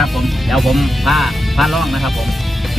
ครับผมเดี๋ยวผมพาพาล่องนะครับ ผม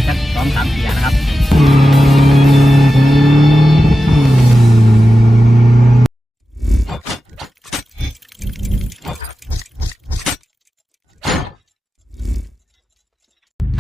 สักสองสามเกียร์นะครับ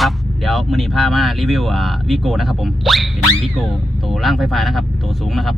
ครับ เดี๋ยวมือนีพามารีวิวอ่าวิโกนะครับผม เป็นวิโกตัวร่างไฟฟ้านะครับ ตัวสูงนะครับ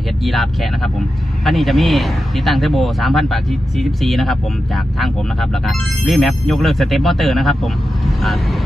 เฮดยีราฟแคะนะครับผมคันนี้จะมีติดตั้งเทอร์โบ3,000ปาก44นะครับผมจากทางผมนะครับ แล้วก็รีแมปยกเลิกสเต็ปมอเตอร์นะครับผม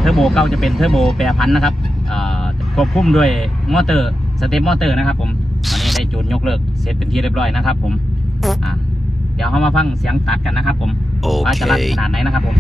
เทอร์โบเก่าจะเป็นเทอร์โบแปรพันนะครับควบคุมด้วยมอเตอร์สเต็ปมอเตอร์นะครับผมอันนี้ได้จูนยกเลิกเสร็จเป็นที่เรียบร้อยนะครับผมเดี๋ยวเขามาฟังเสียงตัดกันนะครับผมว่าจะรัดขนาดไหนนะครับผม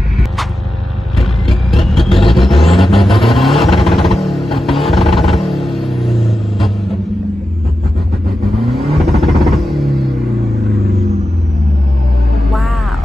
ว้าว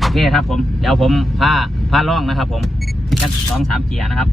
โอ เคครับผมเดี๋ยวผมพาพาล่องนะครับ ผมสักสองสามเกียร์นะครับ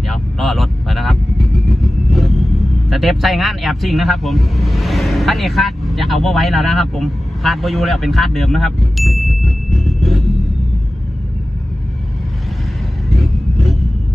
เดี๋ยวล่อรถไปนะครับสเต็ปใส่งานแอบซิ่งนะครับ ผมท่านนี้คาดจะเอาไว้แล้วนะครับ ผมคาดไปอยู่แล้วเป็นคาดเดิมนะครับ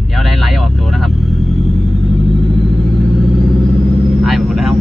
เดี๋ยวได้ไหลออกตัวนะครับไอ้หมดแล้ว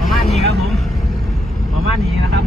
ประมาณนี้ครับผม ประมาณนี้นะครับ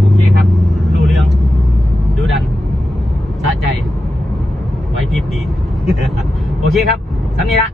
โอเคครับ รู้เรื่อง ดูดัน สะใจไว้ทิพย์ดี โอเคครับสำนี้ละ